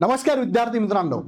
नमस्कार विद्यार्थी मित्रांनो.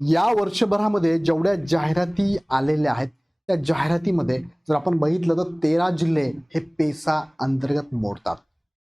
या वर्षभरामध्ये जेवढ्या जाहिराती आलेल्या आहेत त्या जाहिरातीमध्ये जर आपण बघितलं तर तेरा जिल्हे हे पेसा अंतर्गत मोडतात.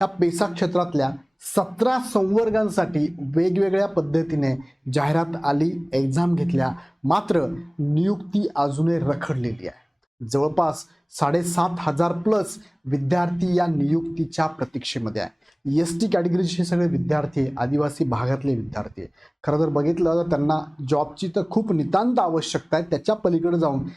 त्या पेसा क्षेत्रातल्या सतरा संवर्गांसाठी वेगवेगळ्या पद्धतीने जाहिरात आली एक्झाम घेतल्या मात्र नियुक्ती अजूनही रखडलेली आहे. जवळपास साडेसात हजार प्लस विद्यार्थी या नियुक्तीच्या प्रतीक्षेमध्ये आहे एस टी कॅटेगरीचे हे सगळे विद्यार्थी आदिवासी भागातले विद्यार्थी खरं जर बघितलं तर त्यांना जॉबची तर खूप नितांत आवश्यकता आहे. त्याच्या पलीकडे जाऊन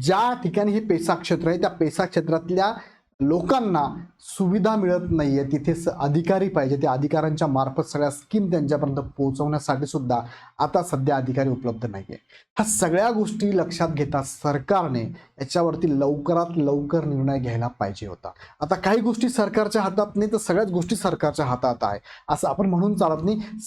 ज्या ठिकाणी हे पेसा क्षेत्र आहे त्या पेसा क्षेत्रातल्या लोकांना सुविधा मिळत नाहीये. तिथे स- अधिकारी पाहिजे. त्या अधिकाऱ्यांच्या मार्फत सगळ्या स्कीम त्यांच्यापर्यंत पोहोचवण्यासाठी सुद्धा आता सध्या अधिकारी उपलब्ध नाहीये. ह्या सगळ्या गोष्टी लक्षात घेता सरकारने याच्यावरती लवकरात लवकर निर्णय घ्यायला पाहिजे होता. आता काही गोष्टी सरकारच्या हातात नाही तर सगळ्याच गोष्टी सरकारच्या हातात आहे. असं आपण म्हणून चालत नाही.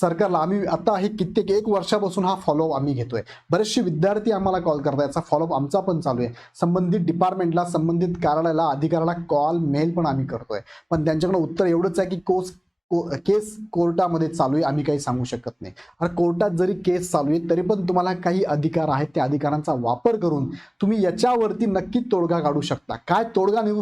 सरकारला आम्ही आता हे कित्येक एक वर्षापासून हा फॉलोअप आम्ही घेतोय. बरेचसे विद्यार्थी आम्हाला कॉल करतात याचा फॉलोअप आमचा पण चालू आहे. संबंधित डिपार्टमेंटला संबंधित कार्यालयाला अधिकाऱ्याला कॉल मेल पण आम्ही करतोय. पण त्यांच्याकडे उत्तर एवढंच आहे की कोस को- केस कोर्टामध्ये चालू आहे आम्ही काही सांगू शकत नाही. अरे कोर्टात जरी केस चालू आहे तरी पण तुम्हाला काही अधिकार आहेत त्या अधिकारांचा वापर करून तुम्ही याच्यावरती नक्की तोडगा काढू शकता. काय तोडगा निघू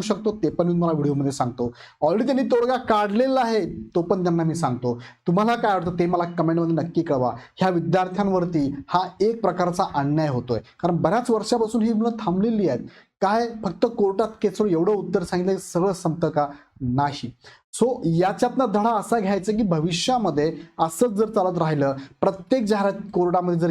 शकतो ते पण मी तुम्हाला व्हिडिओमध्ये सांगतो. ऑलरेडी त्यांनी तोडगा काढलेला आहे तो पण त्यांना मी सांगतो. तुम्हाला काय वाटतं ते मला कमेंटमध्ये नक्की कळवा. ह्या विद्यार्थ्यांवरती हा एक प्रकारचा अन्याय होतोय. कारण बऱ्याच वर्षापासून ही मुलं थांबलेली आहेत. काय फक्त कोर्टात केसवर एवढं उत्तर सांगितलं की सगळं संपतं का? नाही. सो याच्यातनं धडा असा घ्यायचा की भविष्यामध्ये असंच जर चालत राहिलं प्रत्येक जाहिरात कोर्टामध्ये जर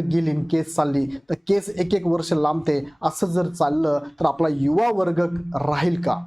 गेली केस चालली तर केस एक एक वर्ष लांबते असं जर चाललं तर आपला युवा वर्ग राहील का?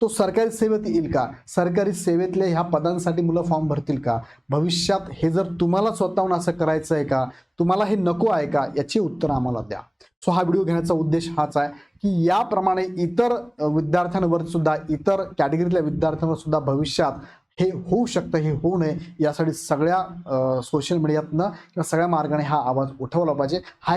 तो सरकारी सेवेत येईल का? सरकारी सेवेतल्या ह्या पदांसाठी मुलं फॉर्म भरतील का? भविष्यात हे जर तुम्हाला स्वतःहून असं करायचं आहे का? तुम्हाला हे नको आहे का? याची उत्तर आम्हाला द्या. सो हा व्हिडिओ घेण्याचा उद्देश हाच आहे की याप्रमाणे इतर विद्यार्थ्यांवर सुद्धा इतर कॅटेगरीतल्या विद्यार्थ्यांवर सुद्धा भविष्यात हे होऊ शकतं हे होऊ नये यासाठी सगळ्या सोशल मीडियातनं किंवा सगळ्या मार्गाने हा आवाज उठवला पाहिजे. हा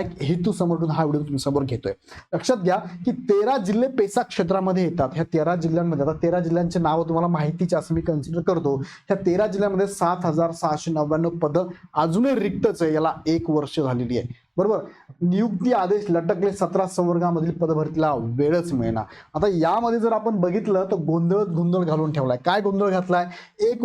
एक हेतू समोर ठेवून हा व्हिडिओ तुमच्यासमोर घेतोय. लक्षात घ्या की तेरा जिल्हे पेसा क्षेत्रामध्ये येतात. ह्या तेरा जिल्ह्यांमध्ये आता तेरा जिल्ह्यांचे नावं तुम्हाला माहितीची असं मी कन्सिडर करतो. ह्या तेरा जिल्ह्यामध्ये सात हजार सहाशे नव्याण्णव पदं अजूनही रिक्तच आहे. याला एक वर्ष झालेली आहे. बरोबर. नियुक्ती आदेश लटकले सतरा संवर्गामधील पदभरतीला वेळच मिळणार आता यामध्ये जर आपण बघितलं तर गोंधळ गोंधळ घालून ठेवलाय. काय गोंधळ घातलाय? एक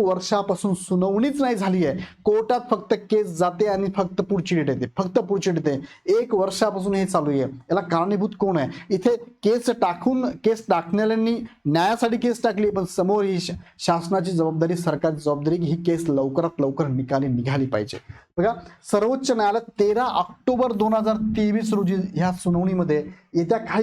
वर्षापासून सुनावणीच नाही झाली आहे. कोर्टात फक्त केस जाते आणि फक्त पुढची डेट येते. फक्त पुढची डेट येते. एक वर्षापासून हे चालू आहे. याला कारणीभूत कोण आहे? इथे केस टाकून केस टाकणाऱ्यांनी न्यायासाठी केस टाकली पण समोर ही शासनाची जबाबदारी सरकारची जबाबदारी की ही केस लवकरात लवकर निकाली निघाली पाहिजे. बघा सर्वोच्च न्यायालय तेरा ऑक्टोबर दोन हजार तेवीस रोजी ह्या सुनावणीमध्ये येत्या काही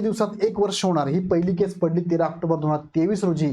दिवसात एक वर्ष होणार. ही पहिली केस पडली तेरा ऑक्टोबर दोन हजार तेवीस रोजी.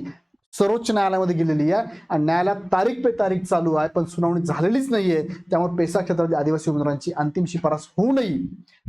सर्वोच्च न्यायालयामध्ये गेलेली आहे. आणि न्यायालयात तारीख पे तारीख चालू आहे पण सुनावणी झालेलीच नाही आहे त्यामुळे पेसा क्षेत्रातील आदिवासी उमेदवारांची अंतिम शिफारस होऊनही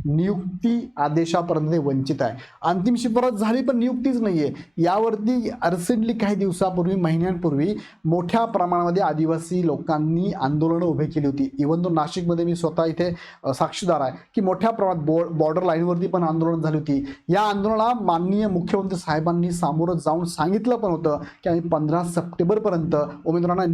नियुक्ती आदेशापर्यंत वंचित आहे. अंतिम शिफारस झाली पण नियुक्तीच नाहीये. यावरती रिसेंटली काही दिवसापूर्वी महिन्यांपूर्वी मोठ्या प्रमाणामध्ये आदिवासी लोकांनी आंदोलनं उभे केली होती. इव्हन तो नाशिकमध्ये मी स्वतः इथे साक्षीदार आहे की मोठ्या प्रमाणात बॉ बॉर्डर लाईनवरती पण आंदोलन झाली होती. या आंदोलनाला माननीय मुख्यमंत्री साहेबांनी सामोरं जाऊन सांगितलं पण होतं की आम्ही पंधरा सप्टेंबरपर्यंत उमेदवारांना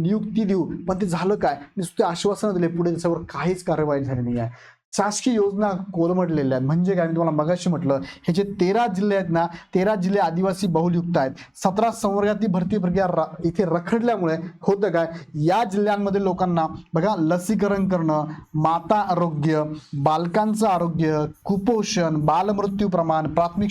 नियुक्ती देऊ. पण ते झालं काय? नुसते आश्वासनं दिले पुढे त्याच्यावर काहीच कार्यवाही झाली नाही आहे शासकीय योजना कोलमडलेल्या आहेत. म्हणजे काय? मी तुम्हाला मगाशी म्हटलं हे जे तेरा जिल्हे आहेत ना तेरा जिल्हे आदिवासी बहुलयुक्त आहेत. सतरा संवर्गातील भरती प्रक्रिया इथे रखडल्यामुळे होतं काय? या जिल्ह्यांमध्ये लोकांना बघा लसीकरण करणं माता आरोग्य बालकांचं आरोग्य कुपोषण बालमृत्यू प्रमाण प्राथमिक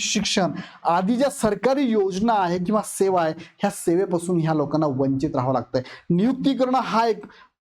शिक्षण आदी ज्या सरकारी योजना आहे किंवा सेवा आहे ह्या सेवेपासून ह्या लोकांना वंचित राहावं लागतंय. नियुक्ती करणं हा एक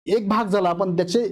एक भाग झाला. आपण त्याचे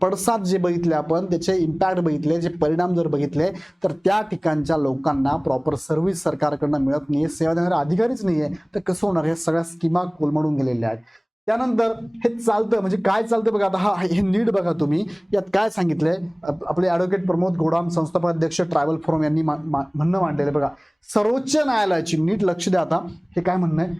पडसाद जे बघितले आपण त्याचे इम्पॅक्ट बघितले जे परिणाम जर बघितले तर त्या ठिकाणच्या लोकांना प्रॉपर सर्व्हिस सरकारकडनं मिळत नाहीये सेवा देणारे अधिकारीच नाहीये. तर कसं होणार? हे सगळ्या स्कीमा कोलमडून गेलेल्या आहेत. त्यानंतर हे चालतं म्हणजे काय चालतं बघा आता हा हे नीट बघा तुम्ही. यात काय सांगितलंय? आपले ॲडव्होकेट प्रमोद घोडाम संस्थापक अध्यक्ष ट्रायबल फोरम यांनी म्हणणं मांडलेलं बघा. सर्वोच्च न्यायालयाची नीट लक्ष द्या आता. हे काय म्हणणं आहे?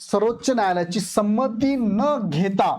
सर्वोच्च न्यायालयाची संमती न घेता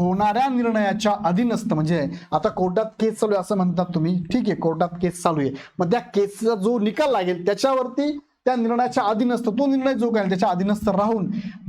होणाऱ्या निर्णयाच्या अधीनस्थ म्हणजे आता कोर्टात केस चालू आहे असं म्हणतात तुम्ही. ठीक आहे कोर्टात केस चालू आहे. मग त्या केसचा जो निकाल लागेल त्याच्यावरती त्या निर्णयाच्या अधीन असतं तो निर्णय जो काय त्याच्या अधीनस्थ राहून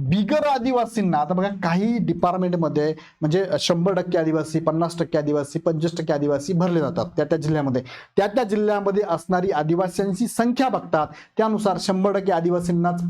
बिगर आदिवासींना आता बघा काही डिपार्टमेंटमध्ये म्हणजे शंभर टक्के आदिवासी पन्नास टक्के आदिवासी पंचवीस टक्के आदिवासी भरले जातात त्या त्या जिल्ह्यामध्ये. त्या त्या जिल्ह्यामध्ये असणारी आदिवासींची संख्या बघतात. त्यानुसार शंभर टक्के आदिवासींनाच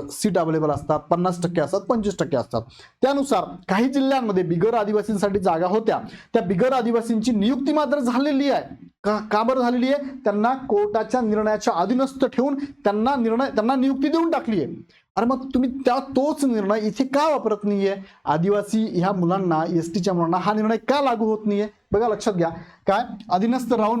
सीट अवेलेबल असतात. पन्नास टक्के असतात पंचवीस टक्के असतात. त्यानुसार काही जिल्ह्यांमध्ये बिगर आदिवासींसाठी जागा होत्या. त्या बिगर आदिवासींची नियुक्ती मात्र झालेली आहे. का का बरं झालेली आहे? त्यांना कोर्टाच्या निर्णयाच्या अधीनस्थ ठेवून त्यांना निर्णय त्यांना नियुक्ती देऊन टाकली आहे. अरे मग तुम्ही त्या तोच निर्णय इथे का वापरत नाहीये? आदिवासी ह्या मुलांना एस टीच्या मुलांना हा निर्णय का लागू होत नाहीये? बघा लक्षात घ्या. काय? अधीनस्थ राहून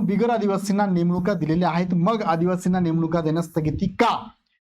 बिगर आदिवासींना नेमणुका दिलेल्या आहेत. मग आदिवासींना नेमणुका देण्यास स्थगिती का?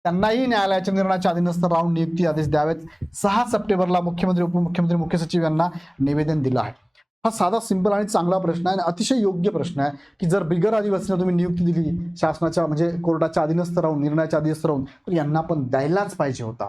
त्यांनाही न्यायालयाच्या निर्णयाच्या अधीनस्थ राहून नियुक्ती आदेश द्यावेत. सहा सप्टेंबरला मुख्यमंत्री उपमुख्यमंत्री मुख्य सचिव यांना निवेदन दिलं आहे. हा साधा सिंपल आणि चांगला प्रश्न आहे आणि अतिशय योग्य प्रश्न आहे की जर बिगर आदिवासींना तुम्ही नियुक्ती दिली शासनाच्या म्हणजे कोर्टाच्या अधीनस्थ राहून निर्णयाच्या अधीनस्थ राहून तर यांना पण द्यायलाच पाहिजे होता.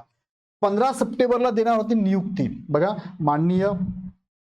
पंधरा सप्टेंबरला देणार होती नियुक्ती. बघा माननीय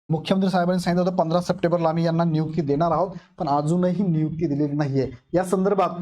मुख्यमंत्री साहेबांनी सांगितलं होतं पंधरा सप्टेंबरला आम्ही यांना नियुक्ती देणार आहोत पण अजूनही नियुक्ती दिलेली नाहीये. या संदर्भात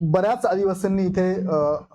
बऱ्याच आदिवासींनी इथे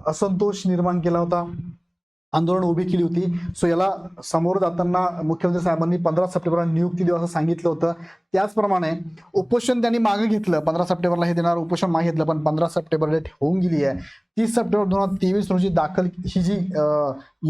असंतोष निर्माण केला होता. आंदोलन उभी केली होती. सो याला समोर जाताना मुख्यमंत्री साहेबांनी पंधरा सप्टेंबरला नियुक्ती देऊ असं सांगितलं होतं. त्याचप्रमाणे उपोषण त्यांनी मागे घेतलं. पंधरा सप्टेंबरला हे देणार उपोषण मागे घेतलं पण पंधरा सप्टेंबर डेट होऊन गेली आहे. तीस सप्टेंबर दोन हजार तेवीस रोजी दाखल ही जी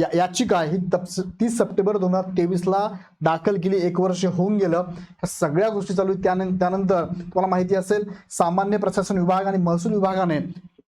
या- याचिका आहे ही तप्स तीस सप्टेंबर दोन हजार तेवीसला दाखल केली. एक वर्ष होऊन गेलं. ह्या सगळ्या गोष्टी चालू आहेत. त्यानंतर तुम्हाला माहिती असेल सामान्य प्रशासन विभाग आणि महसूल विभागाने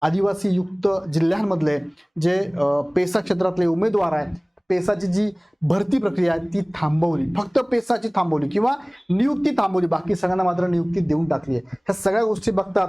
आदिवासी युक्त जिल्ह्यांमधले जे पेसा क्षेत्रातले उमेदवार आहेत पेसाची जी भरती प्रक्रिया आहे ती थांबवली. फक्त पेसाची थांबवली किंवा नियुक्ती थांबवली बाकी सगळ्यांना मात्र नियुक्ती देऊन टाकली आहे. ह्या सगळ्या गोष्टी बघतात.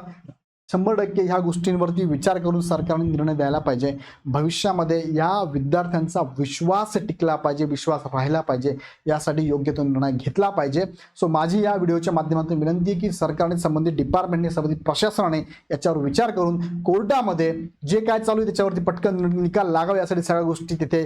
शंभर टक्के ह्या गोष्टींवरती विचार करून सरकारने निर्णय द्यायला पाहिजे. भविष्यामध्ये या विद्यार्थ्यांचा विश्वास टिकला पाहिजे विश्वास राहिला पाहिजे यासाठी योग्य तो निर्णय घेतला पाहिजे. सो माझी या व्हिडिओच्या माध्यमातून विनंती आहे की सरकारने संबंधित डिपार्टमेंटने संबंधित प्रशासनाने याच्यावर विचार करून कोर्टामध्ये जे काय चालू आहे त्याच्यावरती पटकन निकाल लागावा यासाठी सगळ्या गोष्टी तिथे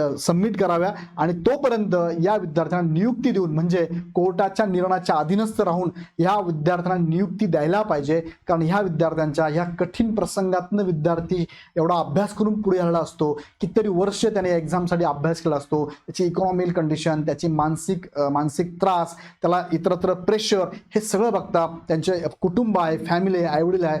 सबमिट कराव्या. आणि तोपर्यंत या विद्यार्थ्यांना नियुक्ती देऊन म्हणजे कोर्टाच्या निर्णयाच्या अधीनस्थ राहून ह्या विद्यार्थ्यांना नियुक्ती द्यायला पाहिजे. कारण ह्या विद्यार्थ्यांच्या ह्या कठीण प्रसंगातनं विद्यार्थी एवढा अभ्यास करून पुढे आलेला असतो कितीतरी वर्ष त्याने एक्झामसाठी अभ्यास केला असतो त्याची इकॉनॉमिक कंडिशन त्याची मानसिक मानसिक त्रास त्याला इतरत्र प्रेशर हे सगळं बघता त्यांचे कुटुंब आहे फॅमिली आहे आईवडील आहे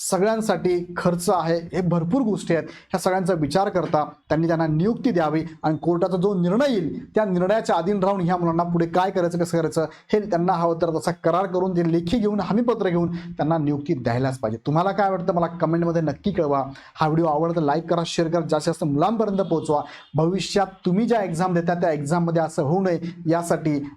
सगळ्यांसाठी खर्च आहे हे भरपूर गोष्टी आहेत. ह्या सगळ्यांचा विचार करता त्यांनी त्यांना नियुक्ती द्यावी आणि कोर्टाचा जो निर्णय येईल त्या निर्णयाच्या अधीन राहून ह्या मुलांना पुढे काय करायचं कसं करायचं हे त्यांना हवं तर तसा करार करून ते लेखी घेऊन हमीपत्र घेऊन त्यांना नियुक्ती द्यायलाच पाहिजे. तुम्हाला काय वाटतं मला कमेंटमध्ये नक्की कळवा. हा व्हिडिओ आवडता लाईक करा शेअर करा जास्तीत जास्त मुलांपर्यंत पोहोचवा. भविष्यात तुम्ही ज्या एक्झाम देता त्या एक्झाममध्ये असं होऊ नये. यासाठी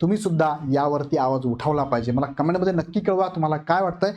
तुम्ही सुद्धा यावरती आवाज उठवला पाहिजे. मला कमेंटमध्ये नक्की कळवा तुम्हाला काय वाटतंय.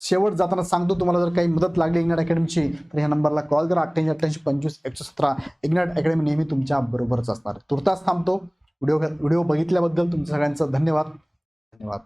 शेवट जाताना सांगतो तुम्हाला जर काही मदत लागली इग्नाट अकॅडमीची तर ह्या नंबरला कॉल करा. अठ्ठ्याऐंशी अठ्ठ्याऐंशी पंचवीस एकशे सतरा. इग्नाट अकॅडमी नेहमी तुमच्या बरोबरच असणार. तुर्तास थांबतो. व्हिडिओ व्हिडिओ बघितल्याबद्दल तुमच्या सगळ्यांचं धन्यवाद. धन्यवाद.